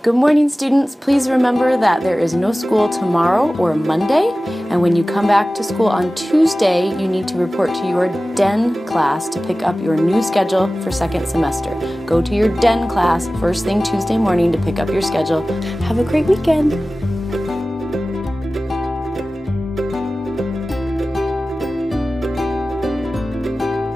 Good morning, students. Please remember that there is no school tomorrow or Monday, and when you come back to school on Tuesday, you need to report to your DEN class to pick up your new schedule for second semester. Go to your DEN class first thing Tuesday morning to pick up your schedule. Have a great weekend.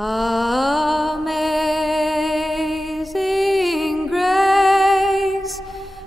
Amazing grace,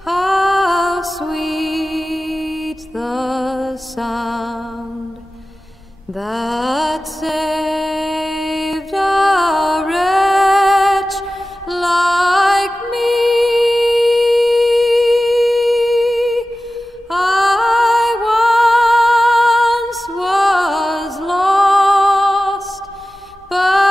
how sweet the sound that saved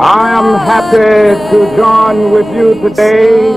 I am happy to join with you today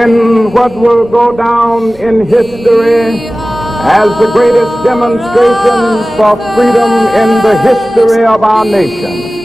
in what will go down in history as the greatest demonstration for freedom in the history of our nation.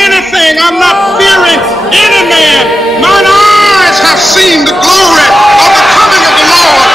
Anything. I'm not fearing any man. Mine eyes have seen the glory of the coming of the Lord.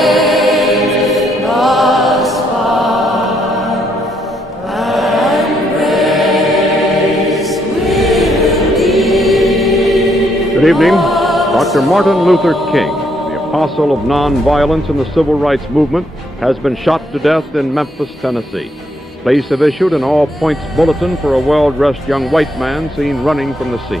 Good evening. Dr. Martin Luther King, the apostle of nonviolence in the civil rights movement, has been shot to death in Memphis, Tennessee. Police have issued an all points bulletin for a well dressed young white man seen running from the scene.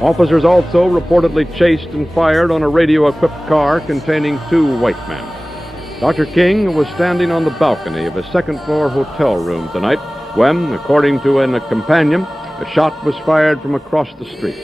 Officers also reportedly chased and fired on a radio equipped car containing two white men. Dr. King was standing on the balcony of a second floor hotel room tonight when, according to an, a companion, a shot was fired from across the street.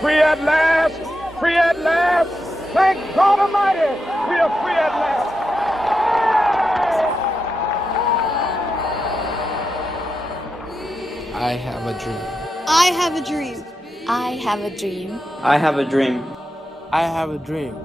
Free at last! Free at last! Thank God Almighty! We are free at last! I have a dream. I have a dream. I have a dream. I have a dream. I have a dream.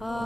Ah.